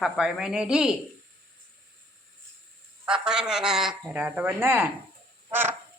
പപ്പായ മേനേടി വരാട്ടെ പൊന്നെ.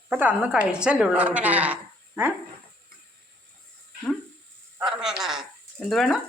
ഇപ്പൊ തന്ന് കഴിച്ചല്ലേ ഉള്ളു കുട്ടി. ഏ? എന്ത് വേണം?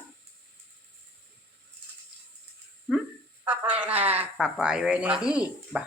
പപ്പായ വേനേടി ബാ.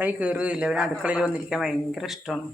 കൈ കയറുകയില്ല അവന് അടുക്കളയിൽ വന്നിരിക്കാൻ ഭയങ്കര ഇഷ്ടമാണ്.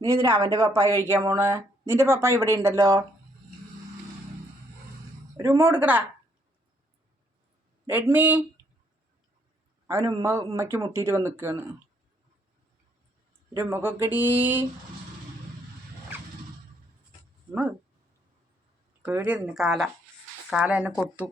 നീ ഇതിന് അവന്റെ പപ്പായ കഴിക്കാൻ പോണ്? നിന്റെ പപ്പായ ഇവിടെ ഉണ്ടല്ലോ. ഒരു ഉമ്മ റെഡ്മി അവൻ ഉമ്മ ഉമ്മയ്ക്ക് മുട്ടിയിട്ട് വന്ന് നിൽക്കുകയാണ് ഒരു മുഖക്കടി. ഉമ്മ. പേടി തന്നെ കാല. കാല എന്നെ കൊത്തു.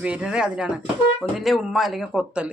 വരുന്നത് അതിനാണ്. ഒന്നിന്റെ ഉമ്മ അല്ലെങ്കിൽ കൊത്തൽ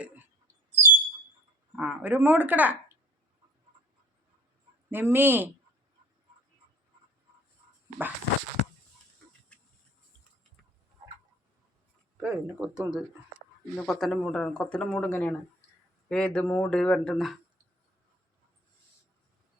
ആ ഒരു ഉമ്മ കൊടുക്കടാ നിമ്മി. ബാ. ഇപ്പൊ എന്നെ കൊത്തും ഇത് പിന്നെ കൊത്തന്റെ മൂടാണ്. കൊത്തന്റെ മൂട് ഇങ്ങനെയാണ്. ഏത് മൂട് പറഞ്ഞിട്ടുന്ന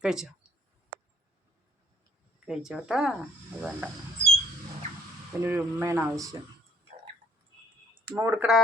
കഴിച്ചോ? കഴിച്ചോട്ടാ. അത് വേണ്ട. പിന്നെ ഒരു ഉമ്മയാണ് ആവശ്യം. ഉമ്മ കൊടുക്കടാ.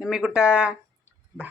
നിമ്മിക്കുട്ടാ ബാ.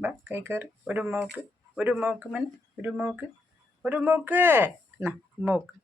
ബാ കൈ കയറി. ഒരു ഉമ്മക്ക് ഒരു ഉമ്മക്ക് മൻ. ഒരു ഉമ്മക്ക് ഒരു ഉമ്മക്ക് എന്നാ ഉമ്മക്ക്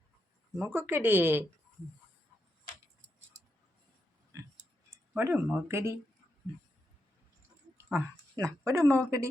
ഉമ്മക്കൊക്കെടി ഒരു ഉമ്മക്കടി ആ എന്നാ ഒരു ഉമ്മക്കടി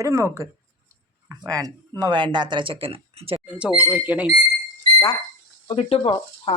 ഒരു മോക്ക് വേണ്ട ഉമ്മ വേണ്ടാത്ര ചെക്കന്. ചെക്കന് ചോറ് വെക്കണേ. ഇതാ ഇപ്പോൾ കിട്ടുമ്പോൾ ആ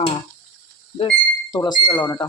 ഇത് തുളസി വെള്ളമാണ് കേട്ടോ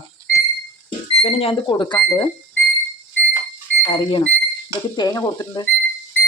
പിന്നെ ഞാൻ ഇത് കൊടുക്കാണ്ട് അറിയണം ഇതൊക്കെ തേങ്ങ കൊടുത്തിട്ടുണ്ട്.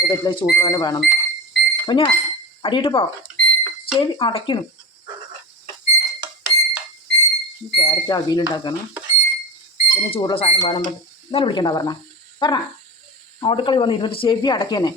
അതിൽ ചൂടുവാനും വേണം. കുഞ്ഞാ അടിയിട്ട് പോ. ചെവി അടയ്ക്കണം. ക്യാരറ്റ് അവിയലുണ്ടാക്കണം പിന്നെ ചൂടുള്ള സാധനം വേണം. എന്നാലും വിളിക്കണ്ട പറഞ്ഞ. പറഞ്ഞ. ഓടക്കളി വന്ന് ഇരുന്നിട്ട് ചെവി അടക്കേനെ.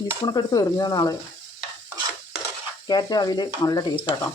ടീസ്പൂണൊക്കെ എടുത്ത് എറിഞ്ഞ നാൾ ക്യാരറ്റ് അവിയൽ നല്ല ടേസ്റ്റ് കേട്ടോ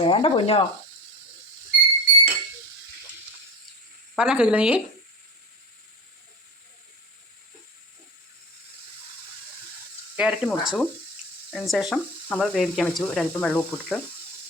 വേണ്ട കുഞ്ഞോ പറഞ്ഞ കഴിയില്ല നീ? ക്യാരറ്റ് മുറിച്ചു. അതിന് ശേഷം നമ്മൾ വേവിക്കാൻ വെച്ചു. ഒരല്പം വെള്ളം ഉപ്പിട്ടിട്ട്.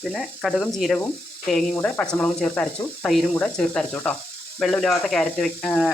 പിന്നെ കടുകും ജീരകവും തേങ്ങയും കൂടെ പച്ചമുളകും ചേർത്ത് അരച്ചു തൈരും കൂടെ ചേർത്ത് അരച്ചു കേട്ടോ. വെള്ളമില്ലാത്ത ക്യാരറ്റ്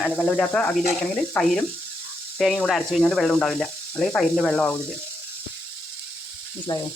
അല്ല വെള്ളമില്ലാത്ത അവിയിൽ വെക്കണമെങ്കിൽ തൈരും തേങ്ങയും കൂടെ അരച്ചു കഴിഞ്ഞാൽ വെള്ളം ഉണ്ടാവില്ല. അല്ലെങ്കിൽ തൈരിന്റെ വെള്ളം ആവില്ല. മനസ്സിലായോ?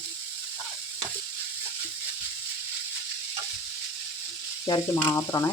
ക്യാരറ്റ് മാത്രമാണേ.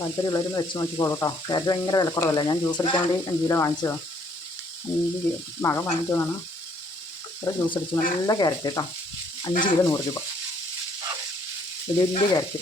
താല്പര്യമുള്ളവരൊന്ന് വെച്ച് നോക്കിക്കോളൂ കേട്ടോ. ക്യാരറ്റ് ഭയങ്കര വിലക്കുറവല്ല? ഞാൻ ജ്യൂസ് അടിക്കാൻ വേണ്ടി അഞ്ച് കിലോ വാങ്ങിച്ചതാണ് അഞ്ച് മകം വാങ്ങിച്ചതാണ്. ഒരു ജ്യൂസ് അടിച്ചു. നല്ല ക്യാരറ്റ് കേട്ടോ. അഞ്ച് കിലോ നൂറ് രൂപ. വലിയ വലിയ ക്യാരറ്റ്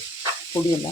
പൊടിയല്ല.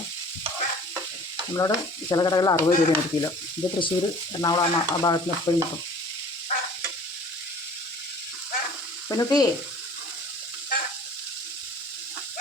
നമ്മളവിടെ ചില കടകളിൽ അറുപത് രൂപയാണ് ഒരു കിലോ. ഇത് തൃശ്ശൂർ എറണാകുളം ആ ഭാഗത്തിന് എപ്പോഴും കിട്ടും. പെണ്ണുട്ടി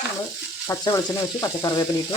നമ്മൾ പച്ച വെളിച്ചെണ്ണ വെച്ച് പച്ചക്കറിവേപ്പില ഇട്ടു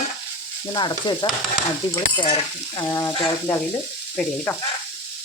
ഇങ്ങനെ അടച്ച് വെച്ചാൽ അടിപൊളി ക്യാരറ്റ് ക്യാരറ്റിന്റെ അവിയിൽ റെഡിയായി കേട്ടോ.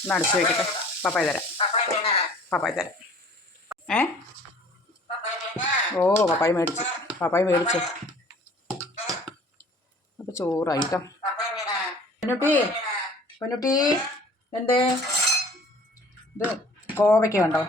ഒന്ന് അടച്ച് വെക്കട്ടെ. പപ്പായ തരാം. പപ്പായ തരാം. ഓ പപ്പായ മേടിച്ചു. പപ്പായ മേടിച്ചു. അപ്പോൾ ചോറായി കേട്ടോ പൊന്നുട്ടി പൊന്നുട്ടി എന്തേ? ഇത് കോവയ്ക്ക ഉണ്ടോ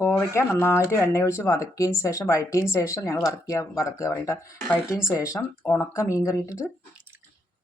കോവയ്ക്ക നന്നായിട്ട് എണ്ണ ഒഴിച്ച് വതക്കിയതിന് ശേഷം വഴറ്റിയതിന് ശേഷം ഞങ്ങൾ വറക്കുക വറക്കുക പറയട്ടെ. വഴറ്റിയതിന് ശേഷം ഉണക്ക മീൻ കറി ഇട്ടിട്ട്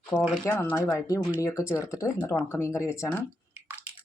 കോവയ്ക്ക നന്നായി വഴറ്റി ഉള്ളിയൊക്കെ ചേർത്തിട്ട് എന്നിട്ട് ഉണക്ക മീൻ കറി വെച്ചാണ്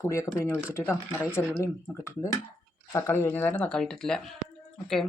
പുളിയൊക്കെ പിഴിഞ്ഞ് ഒഴിച്ചിട്ട് കേട്ടോ നിറയെ ചെറിയ ഉള്ളിയും ഒക്കെ ഇട്ടിട്ടുണ്ട്. തക്കാളി കഴിഞ്ഞതായിരുന്നു തക്കാളി ഇട്ടിട്ടില്ല. ഓക്കെ.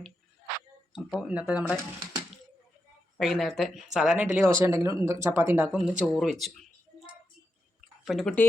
അപ്പോൾ ഇന്നത്തെ നമ്മുടെ വൈകുന്നേരത്തെ സാധാരണ ഇഡ്ഡലി ദോശ ഉണ്ടെങ്കിലും ചപ്പാത്തി ഉണ്ടാക്കും ഇന്ന് ചോറ് വെച്ചു. പൊന്നുകുട്ടി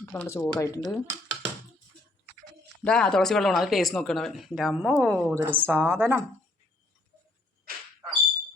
ഇപ്പം നമ്മുടെ ചോറായിട്ടുണ്ട്. ഇതാ തുളസി വെള്ളമാണ് അത് ടേസ്റ്റ് നോക്കണവൻ എന്റെ അമ്മോ ഇതൊരു സാധനം.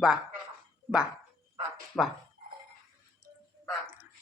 വാ വാ വാ.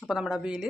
അപ്പോൾ നമ്മുടെ അവിയൽ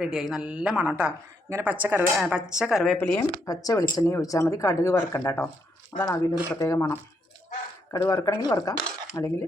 റെഡിയായി. നല്ല മണം കേട്ടോ ഇങ്ങനെ പച്ച കറിവേ പച്ച കറിവേപ്പിലയും പച്ച വെളിച്ചെണ്ണയും ഒഴിച്ചാൽ മതി. കടുക് വറുക്കണ്ട കേട്ടോ അതാണ് അവിയലൊരു പ്രത്യേക മണം. കടുക് വറുക്കണമെങ്കിൽ വറുക്കാം. അല്ലെങ്കിൽ